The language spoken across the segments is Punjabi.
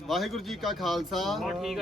ਵਾਹਿਗੁਰੂ ਜੀ ਕਾ ਖਾਲਸਾ।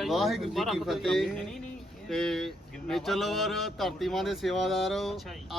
ਵਾਹਿਗੁਰੂ ਜੀ ਕੀ ਫਤਿਹ। ਤੇ ਨੇਚਰ ਲਵਰ ਧਰਤੀ ਮਾਂ ਦੇ ਸੇਵਾਦਾਰ।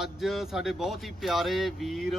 ਅੱਜ ਸਾਡੇ ਬਹੁਤ ਹੀ ਪਿਆਰੇ ਵੀਰ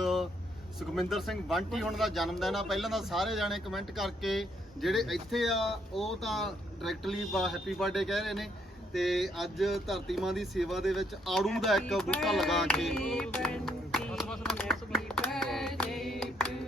ਸੁਖਮਿੰਦਰ ਸਿੰਘ ਬੰਟੀ ਹੁਣ ਦਾ ਜਨਮ ਦਿਨ ਆ ਪਹਿਲਾਂ ਤਾਂ ਸਾਰੇ ਜਾਣੇ ਕਮੈਂਟ ਕਰਕੇ ਜਿਹੜੇ ਇੱਥੇ ਆ ਉਹ ਤਾਂ ਡਾਇਰੈਕਟਲੀ ਹੈਪੀ ਬਰਥਡੇ ਕਹਿ ਰਹੇ ਨੇ ਤੇ ਅੱਜ ਧਰਤੀ ਮਾਂ ਦੀ ਸੇਵਾ ਦੇ ਵਿੱਚ ਆੜੂ ਦਾ ਇੱਕ ਬੂਟਾ ਲਗਾ ਕੇ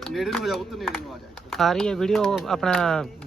ਨੇੜੇ ਨੂੰ ਹੋ ਜਾ ਉੱਤ ਨੇੜੇ ਨੂੰ ਆ ਜਾ ਆ ਰਹੀ ਹੈ ਵੀਡੀਓ ਆਪਣਾ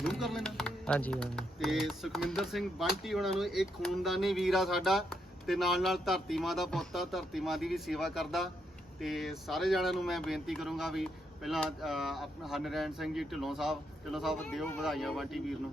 ਜ਼ੂਮ ਕਰ ਲੈਣਾ। ਹਾਂਜੀ ਹਾਂਜੀ। ਤੇ ਸੁਖਮਿੰਦਰ ਸਿੰਘ ਬੰਟੀ ਉਹਨਾਂ ਨੂੰ ਇੱਕ ਖੂਨਦਾਨੀ ਵੀਰ ਆ ਸਾਡਾ ਤੇ ਨਾਲ ਨਾਲ ਧਰਤੀ ਮਾਂ ਦਾ ਪੁੱਤ ਆ ਧਰਤੀ ਮਾਂ ਦੀ ਵੀ ਸੇਵਾ ਕਰਦਾ। ਤੇ ਸਾਰੇ ਜਣਿਆਂ ਨੂੰ ਮੈਂ ਬੇਨਤੀ ਕਰੂੰਗਾ ਵੀ ਪਹਿਲਾਂ ਅਹ, ਆਪਣਾ ਹਰਨਰੈਣ ਸਿੰਘ ਜੀ ਢਿੱਲੋਂ ਸਾਹਿਬ ਢਿੱਲੋਂ ਸਾਹਿਬ ਦਿਓ ਵਧਾਈਆਂ ਬੰਟੀ ਵੀਰ ਨੂੰ।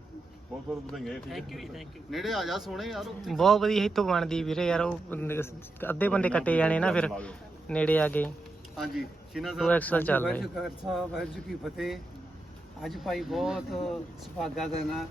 ਬਹੁਤ ਬਹੁਤ ਵਧਾਈਆਂ ਠੀਕ thank you ji thank you ਨੇੜੇ ਆ ਜਾ ਸੋਹਣੇ ਯਾਰ ਉੱਥੇ। ਬਹੁਤ ਵਧੀਆ ਇੱਥੋਂ ਬਣਦੀ ਵੀਰੇ ਯਾਰ ਉਹ ਅੱਧੇ ਬੰਦੇ ਕੱਟੇ ਜਾਣੇ ਨਾ ਫਿਰ ਨੇੜੇ ਆ ਗਏ। ਹਾਂਜੀ ਸ਼ਿਨਾ 2 ਸਾਹਿਬ। ਐਕਸਲ ਚੱਲ ਰਹੇ। ਜੀ ਖਾਲਸਾ ਵਾਹਿਗੁਰੂ ਜੀ ਕੀ ਫਤਿਹ। ਅੱਜ ਭਾਈ ਬਹੁਤ ਸੁਭਾਗਾ ਦਿਨ ਆ।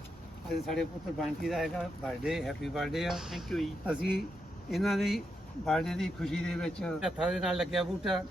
ਅੱਜ ਸਾਡੇ ਪੁੱਤਰ ਬੰਟੀ ਦਾ ਹੈਗਾ ਬਰਥਡੇ ਹੈਪੀ ਬਰਥਡੇ ਆ। Thank you ji. ਅਸੀਂ ਇਹਨਾਂ ਦੀ ਬਰਥਡੇ ਦੀ ਖੁਸ਼ੀ ਦੇ ਵਿੱਚ ਹੱਥਾਂ ਦੇ ਨਾਲ ਲੱਗਿਆ ਬੂਟਾ।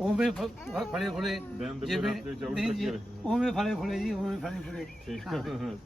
ਉਵੇਂ ਫਲੇ ਫੁਲੇ ਦੇ ਜਿਵੇਂ ਦੇ ਨਹੀਂ ਜੀ, ਉਵੇਂ ਫਲੇ ਫੁਲੇ ਜੀ ਉਵੇਂ ਫਲੇ ਫੁਲੇ ਠੀਕ। ਹਾਂ,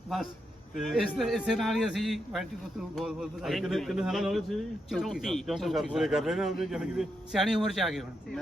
ਬਸ। ਇਸ ਇਸੇ ਨਾਲ ਹੀ ਅਸੀਂ ਜੀ ਬੰਟੀ ਪੁੱਤ ਨੂੰ ਬਹੁਤ ਬਹੁਤ ਵਧਾਈ ਕਿੰਨੇ ਕਿੰਨੇ ਸਾਲਾਂ ਨਾਲ ਸੀ? ਚੌਂਤੀ ਕਿਉਂ ਸ਼ਰਤ ਪੂਰੇ ਕਰ ਰਹੇ ਨੇ ਉਹਦੇ ਜ਼ਿੰਦਗੀ ਦੇ? ਸਿਆਣੀ ਉਮਰ ਚ ਆ ਗਏ ਹੁਣ।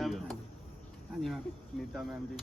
ਹਾਂਜੀ ਮੈਮ ਨੀਤਾ ਮੈਮ ਜੀ।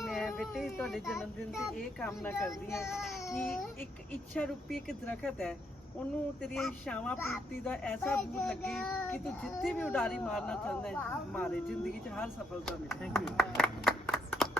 ਮੈਂ ਬੇਟੇ ਤੁਹਾਡੇ ਜਨਮ ਦਿਨ ਤੇ ਇਹ ਕਾਮਨਾ ਕਰਦੀ ਹਾਂ ਕਿ ਇੱਕ ਇੱਛਾ ਰੂਪੀ ਇੱਕ ਦਰਖਤ ਹੈ। ਉਹਨੂੰ ਤੇਰੀਆਂ ਇੱਛਾਵਾਂ ਪੂਰਤੀ ਦਾ ਐਸਾ ਬੂਟ ਲੱਗੇ ਕਿ ਤੂੰ ਜਿੱਥੇ ਵੀ ਉਡਾਰੀ ਮਾਰਨਾ ਚਾਹੁੰਦਾ ਹੈ ਮਾਰੇ। ਜ਼ਿੰਦਗੀ 'ਚ ਹਰ ਸਫਲਤਾ ਮਿਲੇ। ਥੈਂਕ ਯੂ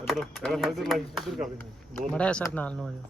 ਇਧਰ ਇਧਰ ਕਰ ਮੜਾ ਸਰ ਨਾਲ ਨੂੰ ਆ ਜਾਓ।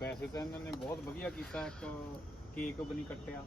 ਵੈਸੇ ਤਾਂ ਇਹਨਾਂ ਨੇ ਬਹੁਤ ਵਧੀਆ ਕੀਤਾ ਇੱਕ ਕੇਕ ਨਹੀਂ ਕੱਟਿਆ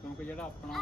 ਕਿਉਂਕਿ ਜਿਹੜਾ ਆਪਣਾ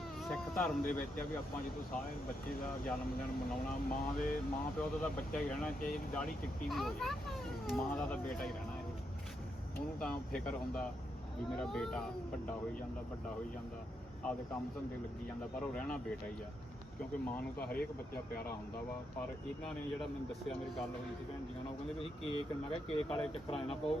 ਸਿੱਖ ਧਰਮ ਦੇ ਵਿੱਚ ਆ ਵੀ ਆਪਾਂ ਜਦੋਂ ਸਾਰੇ ਬੱਚੇ ਦਾ ਜਨਮ ਦਿਨ ਮਨਾਉਣਾ, ਮਾਂ ਦੇ, ਮਾਂ ਪਿਓ ਦਾ ਤਾਂ ਬੱਚਾ ਹੀ ਰਹਿਣਾ ਚਾਹੀਏ ਵੀ ਦਾੜੀ ਚਿੱਟੀ ਵੀ ਹੋ ਜਾਏ ਮਾਂ ਦਾ ਤਾਂ ਬੇਟਾ ਹੀ ਰਹਿਣਾ ਇਹ। ਉਹਨੂੰ ਤਾਂ ਫਿਕਰ ਹੁੰਦਾ ਵੀ ਮੇਰਾ ਬੇਟਾ ਵੱਡਾ ਹੋਈ ਜਾਂਦਾ, ਵੱਡਾ ਹੋਈ ਜਾਂਦਾ, ਆਪਦੇ ਕੰਮ ਧੰਦੇ ਲੱਗੀ ਜਾਂਦਾ, ਪਰ ਉਹ ਰਹਿਣਾ ਬੇਟਾ ਹੀ ਆ। ਕਿਉਂਕਿ ਮਾਂ ਨੂੰ ਤਾਂ ਹਰੇਕ ਬੱਚਾ ਪਿਆਰਾ ਹੁੰਦਾ ਵਾ, ਪਰ ਇਹਨਾਂ ਨੇ ਜਿਹੜਾ ਮੈਨੂੰ ਦੱਸਿਆ, ਮੇਰੀ ਗੱਲ ਹੋਈ ਸੀ ਭੈਣ ਜੀਆਂ ਨਾਲ, ਉਹ ਕਹਿੰਦੇ ਵੀ ਅਸੀਂ ਕੇਕ ਮੈਂ ਕਿਹਾ ਕੇਕ ਵਾਲੇ ਚੱਕਰਾਂ 'ਚ ਨਾ ਪਾਓ,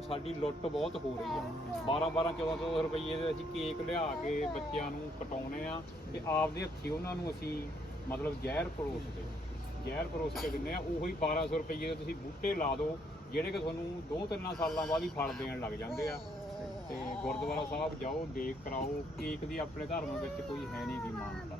ਸਾਡੀ ਲੁੱਟ ਬਹੁਤ ਹੋ ਰਹੀ ਆ। 12 12 14 14 ਰੁਪਏ ਦੇ ਅਸੀਂ ਕੇਕ ਲਿਆ ਕੇ ਬੱਚਿਆਂ ਨੂੰ ਕਟਾਉਣੇ ਆ ਤੇ ਆਪਦੇ ਹੱਥੀ ਉਹਨਾਂ ਨੂੰ ਅਸੀਂ ਮਤਲਬ ਜ਼ਹਿਰ ਪਰੋਸ ਕੇ, ਜ਼ਹਿਰ ਪਰੋਸ ਕੇ ਦਿੰਦੇ ਆ। ਉਹੀ 1200 ਰੁਪਏ ਦੇ ਤੁਸੀਂ ਬੂਟੇ ਲਾ ਦਿਓ, ਜਿਹੜੇ ਕਿ ਤੁਹਾਨੂੰ 2-3 ਸਾਲਾਂ ਬਾਅਦ ਹੀ ਫਲ ਦੇਣ ਲੱਗ ਜਾਂਦੇ ਆ। ਤੇ ਗੁਰਦੁਆਰਾ ਸਾਹਿਬ ਜਾਓ, ਦੇਖ ਕਰਾਓ ਕੇਕ ਦੀ ਆਪਣੇ ਧਰਮ ਵਿੱਚ ਕੋਈ ਹੈ ਨਹੀਂ ਦੀ ਮਾਨਤਾ।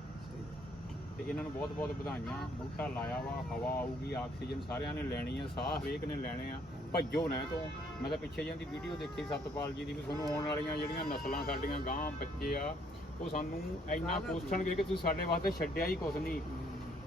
ਤੇ ਇਹਨਾਂ ਨੂੰ ਬਹੁਤ ਬਹੁਤ ਵਧਾਈਆਂ। ਬੂਟਾ ਲਾਇਆ ਵਾ ਹਵਾ ਆਊਗੀ ਆਕਸੀਜਨ ਸਾਰਿਆਂ ਨੇ ਲੈਣੀ ਆ ਸਾਹ ਹਰੇਕ ਨੇ ਲੈਣੇ ਆ। ਭੱਜੋ ਨਾ ਤੋਂ ਮੈਂ ਤਾਂ ਪਿੱਛੇ ਜਾਂਦੀ ਵੀਡੀਓ ਦੇਖੀ ਸਤਪਾਲ ਜੀ ਦੀ ਵੀ ਤੁਹਾਨੂੰ ਆਉਣ ਵਾਲੀਆਂ ਜਿਹੜੀਆਂ ਨਸਲਾਂ ਸਾਡੀਆਂ ਗਾਂ ਬੱਚੇ ਆ ਉਹ ਸਾਨੂੰ ਇੰਨਾ ਪੁੱਛਣਗੇ ਕਿ ਤੁਸੀਂ ਸਾਡੇ ਵਾਸਤੇ ਛੱਡਿਆ ਹੀ ਕੁਝ ਨਹੀਂ।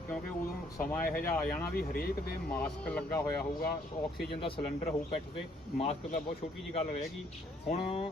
ਕਿਉਂਕਿ ਉਦੋਂ ਸਮਾਂ ਇਹੋ ਜਿਹਾ ਆ ਜਾਣਾ ਵੀ ਹਰੇਕ ਦੇ ਮਾਸਕ ਲੱਗਾ ਹੋਇਆ ਹੋਊਗਾ ਆਕਸੀਜਨ ਦਾ ਸਿਲੰਡਰ ਹੋਊ ਪਿੱਠ ਤੇ ਮਾਸਕ ਤਾਂ ਬਹੁਤ ਛੋਟੀ ਜੀ ਗੱਲ ਰਹਿ ਗਈ। ਹੁਣ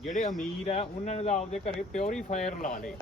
ਜਿਹੜੇ ਅਮੀਰ ਆ ਉਹਨਾਂ ਨੇ ਤਾਂ ਆਪਦੇ ਘਰੇ ਪਿਉਰੀਫਾਇਰ ਲਾ ਲਏ।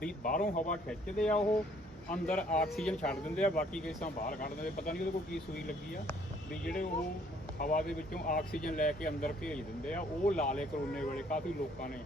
ਵੀ ਬਾਹਰੋਂ ਹਵਾ ਖਿੱਚਦੇ ਆ ਉਹ, ਅੰਦਰ ਆਕਸੀਜਨ ਛੱਡ ਦਿੰਦੇ ਆ, ਬਾਕੀ ਗੈਸਾਂ ਬਾਹਰ ਕੱਢ ਦਿੰਦੇ ਪਤਾ ਨਹੀਂ ਉਹਦੇ ਕੋਲ ਕੀ ਸੂਈ ਲੱਗੀ ਆ। ਵੀ ਜਿਹੜੇ ਉਹ ਹਵਾ ਦੇ ਵਿੱਚੋਂ ਆਕਸੀਜਨ ਲੈ ਕੇ ਅੰਦਰ ਭੇਜ ਦਿੰਦੇ ਆ, ਉਹ ਲਾ ਲਏ ਕਰੋਨੇ ਵੇਲੇ। ਕਾਫੀ ਲੋਕਾਂ ਨੇ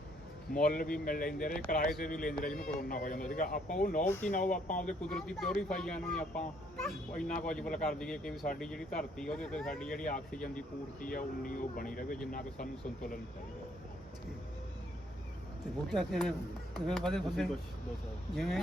ਮੁੱਲ ਵੀ ਮਿਲ ਲੈਂਦੇ ਰਹੇ, ਕਿਰਾਏ ਤੇ ਵੀ ਲੈਂਦੇ ਰਹੇ, ਜਿਹਨੂੰ ਕਰੋਨਾ ਹੋ ਜਾਂਦਾ ਸੀਗਾ। ਆਪਾਂ ਉਹ ਨੌਬਤੀ ਨਾ ਉਹ ਆਪਾਂ ਉਹਦੇ ਕੁਦਰਤੀ ਪਿਓਰੀਫਾਈਆਂ ਨੂੰ ਹੀ ਆਪਾਂ ਇੰਨਾ ਕੁ ਅਜਬਲ ਕਰ ਦਈਏ ਕਿ ਵੀ ਸਾਡੀ ਜਿਹੜੀ ਧਰਤੀ ਆ, ਉਹਦੇ ਤੇ ਸਾਡੀ ਜਿਹੜੀ ਆਕਸੀਜਨ ਦੀ ਪੂਰਤੀ ਆ, ਉਨੀ ਉਹ ਬਣੀ ਰਹੇ, ਜਿੰਨਾ ਕਿ ਸਾਨੂੰ ਸੰਤੁਲਨ ਚਾਹੀਦਾ। ਤੇ ਬੂਟਾ ਕਿਵੇਂ ਕਿਵੇਂ ਵਧੇ ਫੁੱਲੇ ਜਿਵੇਂ?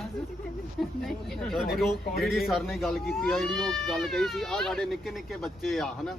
ਦੇਖੋ ਜਿਹੜੀ ਸਰ ਨੇ ਗੱਲ ਕੀਤੀ ਆ ਜਿਹੜੀ ਉਹ ਗੱਲ ਕਹੀ ਸੀ ਆ ਸਾਡੇ ਨਿੱਕੇ ਨਿੱਕੇ ਬੱਚੇ ਆ ਹਨਾ?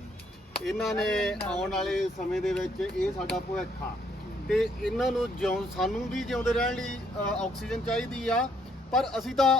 ਇਹਨਾਂ ਨੇ ਆਉਣ ਵਾਲੇ ਸਮੇਂ ਦੇ ਵਿੱਚ ਇਹ ਸਾਡਾ ਭਵਿੱਖ ਆ। ਤੇ ਇਹਨਾਂ ਨੂੰ ਜਿਉਂ ਸਾਨੂੰ ਵੀ ਜਿਉਂਦੇ ਰਹਿਣ ਲਈ ਆਕਸੀਜਨ ਚਾਹੀਦੀ ਆ। ਪਰ ਅਸੀਂ ਤਾਂ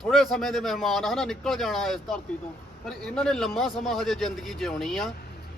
ਥੋੜੇ ਸਮੇਂ ਦੇ ਮਹਿਮਾਨ ਆ ਹਨਾ? ਨਿਕਲ ਜਾਣਾ ਇਸ ਧਰਤੀ ਤੋਂ। ਪਰ ਇਹਨਾਂ ਨੇ ਲੰਮਾ ਸਮਾਂ ਹਜੇ ਜ਼ਿੰਦਗੀ ਜਿਉਣੀ ਆ।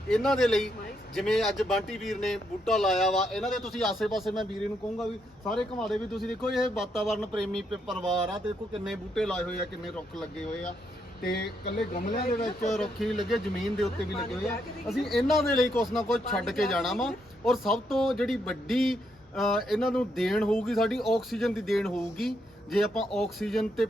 ਇਹਨਾਂ ਦੇ ਲਈ ਜਿਵੇਂ ਅੱਜ ਬੰਟੀ ਵੀਰ ਨੇ ਬੂਟਾ ਲਾਇਆ ਵਾ ਇਹਨਾਂ ਦੇ ਤੁਸੀਂ ਆਸੇ-ਪਾਸੇ ਮੈਂ ਵੀਰੇ ਨੂੰ ਕਹੂੰਗਾ ਵੀ ਸਾਰੇ ਘੁਮਾ ਦੇ ਵੀ ਤੁਸੀਂ ਦੇਖੋ ਇਹ ਵਾਤਾਵਰਣ ਪ੍ਰੇਮੀ ਪ- ਪਰਿਵਾਰ ਆ ਤੇ ਦੇਖੋ ਕਿੰਨੇ ਬੂਟੇ ਲਾਏ ਹੋਏ ਆ ਕਿੰਨੇ ਰੁੱਖ ਲੱਗੇ ਹੋਏ ਆ। ਤੇ ਇਕੱਲੇ ਗਮਲਿਆਂ ਦੇ ਵਿੱਚ ਰੁੱਖ ਹੀ ਲੱਗੇ ਜ਼ਮੀਨ ਦੇ ਉੱਤੇ ਵੀ ਲੱਗੇ ਹੋਏ ਆ। ਅਸੀਂ ਇਹਨਾਂ ਦੇ ਲਈ ਕੁਛ ਨਾ ਕੁਛ ਛੱਡ ਕੇ ਜਾਣਾ ਵਾ ਔਰ ਸਭ ਤੋਂ ਜਿਹੜੀ ਵੱਡੀ ਅ, ਇਹਨਾਂ ਨੂੰ ਦੇਣ ਹੋਊਗੀ ਸਾਡੀ ਆਕਸੀਜਨ ਦੀ ਦੇਣ ਹੋਊਗੀ। ਜੇ ਆਪਾਂ ਆਕਸੀਜਨ ਤੇ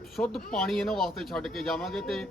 ਸ਼ੁੱਧ ਪਾਣੀ ਇਹਨਾਂ ਵਾਸਤੇ ਛੱਡ ਕੇ ਜਾਵਾਂਗੇ ਤੇ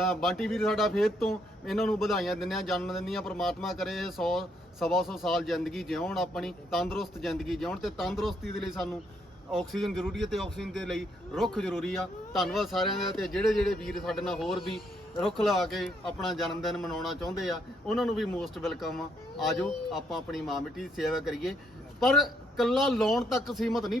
ਬਾਂਟੀ ਵੀਰ ਸਾਡਾ ਫੇਰ ਤੋਂ ਇਹਨਾਂ ਨੂੰ ਵਧਾਈਆਂ ਦਿੰਦੇ ਆ ਜਨਮ ਦਿਨ ਦੀਆਂ ਪ੍ਰਮਾਤਮਾ ਕਰੇ 100 ਸਵਾ ਸੌ ਸਾਲ ਜ਼ਿੰਦਗੀ ਜਿਉਣ ਆਪਣੀ, ਤੰਦਰੁਸਤ ਜ਼ਿੰਦਗੀ ਜਿਉਣ ਤੇ ਤੰਦਰੁਸਤੀ ਦੇ ਲਈ ਸਾਨੂੰ ਆਕਸੀਜਨ ਜ਼ਰੂਰੀ ਹੈ ਤੇ ਆਕਸੀਜਨ ਦੇ ਲਈ ਰੁੱਖ ਜ਼ਰੂਰੀ ਆ। ਧੰਨਵਾਦ ਸਾਰਿਆਂ ਦਾ ਤੇ ਜਿਹੜੇ ਜਿਹੜੇ ਵੀਰ ਸਾਡੇ ਨਾਲ ਹੋਰ ਵੀ ਰੁੱਖ ਲਾ ਕੇ ਆਪਣਾ ਜਨਮ ਦਿਨ ਮਨਾਉਣਾ ਚਾਹੁੰਦੇ ਆ, ਉਹਨਾਂ ਨੂੰ ਵੀ ਮੋਸਟ ਵੈਲਕਮ ਆ। ਆਜੋ, ਆਪਾਂ ਆਪਣੀ ਮਾਂ ਮਿੱਟੀ ਦੀ ਸੇਵਾ ਕਰੀਏ। ਪਰ ਕੱਲਾ ਲਾਉਣ ਤੱਕ ਸੀਮਤ ਨਹੀਂ,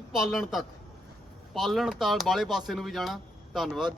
ਪਾਲਣ ਤੱਕ। ਪਾਲਣ ਤਾਂ ਵਾਲੇ ਪਾਸੇ ਨੂੰ ਵੀ ਜਾਣਾ। ਧੰਨਵਾਦ।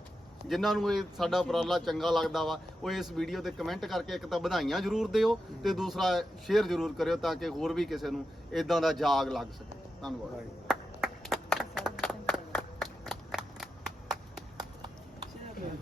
ਜਿਨ੍ਹਾਂ ਨੂੰ ਇਹ ਸਾਡਾ ਉਪਰਾਲਾ ਚੰਗਾ ਲੱਗਦਾ ਵਾ ਉਹ ਇਸ ਵੀਡੀਓ ਤੇ ਕਮੈਂਟ ਕਰਕੇ ਇੱਕ ਤਾਂ ਵਧਾਈਆਂ ਜ਼ਰੂਰ ਦਿਓ ਤੇ ਦੂਸਰਾ ਸ਼ੇਅਰ ਜ਼ਰੂਰ ਕਰਿਓ ਤਾਂ ਕਿ ਹੋਰ ਵੀ ਕਿਸੇ ਨੂੰ ਇਦਾਂ ਦਾ ਜਾਗ ਲੱਗ ਸਕੇ। ਧੰਨਵਾਦ।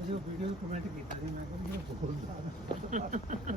ਜੋ ਵੀਡੀਓ ਕਮੈਂਟ ਕੀਤਾ ਸੀ ਮੈਂ ਕਿਹਾ ਇਹ ਬੋਲਦਾ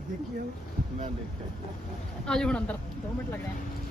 ਦੇਖਿਓ ਮੈਂ ਦੇਖਿਆ। ਆਜੋ ਹੁਣ ਅੰਦਰ 2 ਮਿੰਟ ਲੱਗਣੇ ਆ।